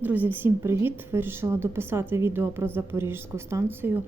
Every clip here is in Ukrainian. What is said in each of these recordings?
Друзі, всім привіт! Вирішила дописати відео про Запорізьку станцію.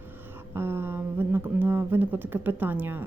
Е, Виникло таке питання.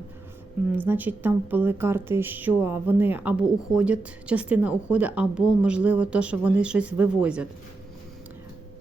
Значить, там були карти, що вони або уходять, частина уходить, або, можливо, то, що вони щось вивозять.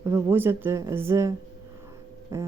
Вивозять е, з е,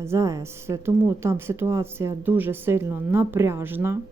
ЗАЕС. Тому там ситуація дуже сильно напряжна.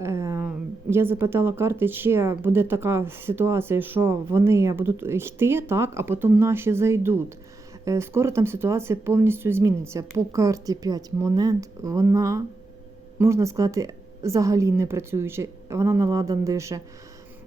Е, Я запитала карти, чи буде така ситуація, що вони будуть йти, так, а потім наші зайдуть. Е, Скоро там ситуація повністю зміниться. По карті 5 монет вона, можна сказати, взагалі не працююча, вона на ладан дише.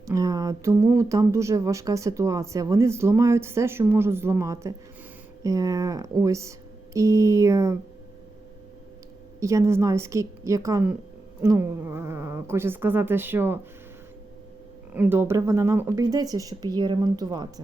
Е, Тому там дуже важка ситуація. Вони зламають все, що можуть зламати. Ось. І я не знаю, скільки, яка ну, хочу сказати, що добре, вона нам обійдеться, щоб її ремонтувати.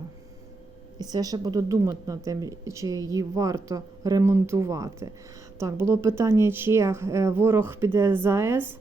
І це ще буду думати над тим, чи її варто ремонтувати. Так, було питання, чи е, ворог піде з АЕС,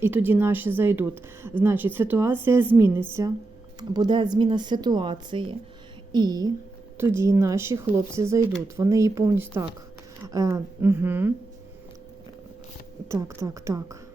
і тоді наші зайдуть. Значить, ситуація зміниться, буде зміна ситуації, і тоді наші хлопці зайдуть. Вони її повністю так. Е, угу. Так, так, так.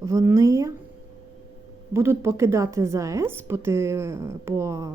Вони будуть покидати ЗАЕС по, по,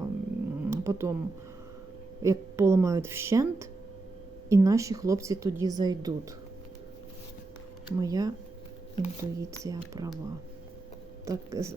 по тому, як поламають вщент, і наші хлопці тоді зайдуть. Моя інтуїція права. Так, з-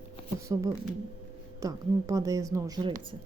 Так, ну падає знову жриця.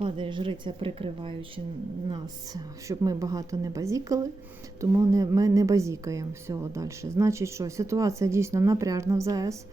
Падає жриця, прикриваючи нас, щоб ми багато не базікали. Тому не, ми не базікаємо всього далі. Значить, що ситуація дійсно напряжна в ЗАЕС.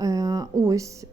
Е, ось.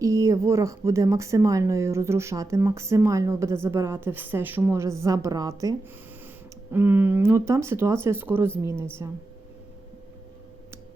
І ворог буде максимально її розрушати, максимально буде забирати все, що може забрати. Ну, там ситуація скоро зміниться.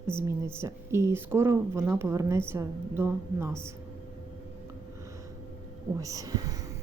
Зміниться. І скоро вона повернеться до нас. Ось.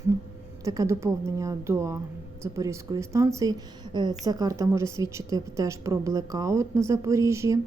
Ну, таке доповнення до Запорізької станції. Е, Ця карта може свідчити теж про блекаут на Запоріжжі.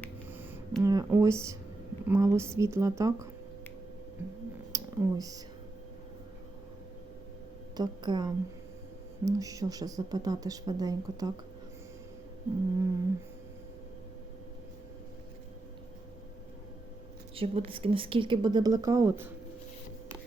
Е, Ось, мало світла, так? Ось. Таке. Ну що ще запитати швиденько, так? Чи буде наскільки буде блекаут?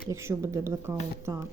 Якщо буде блекаут, так.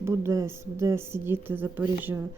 Буде, буде сидіти Запоріжжя.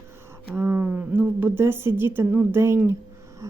Ну, буде сидіти ну, день,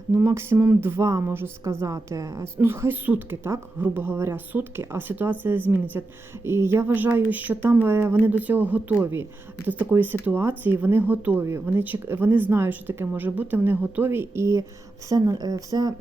ну, максимум два, можу сказати. Ну, хай сутки, так, грубо говоря, сутки, а ситуація зміниться. І я вважаю, що там е, вони до цього готові. До такої ситуації вони готові. Вони, чек- вони знають, що таке може бути, вони готові і все, е, все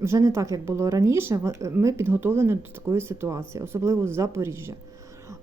вже не так, як було раніше. Ми підготовлені до такої ситуації, особливо з Запоріжжя.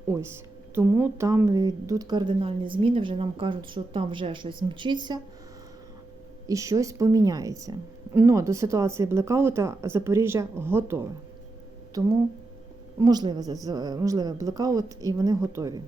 Ось. Тому там йдуть кардинальні зміни, вже нам кажуть, що там вже щось мчиться і щось поміняється. Ну, до ситуації блекаута Запоріжжя готове. Тому можливе, блекаут, і вони готові.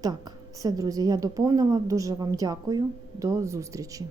Так, все, друзі, я доповнила. Дуже вам дякую. До зустрічі.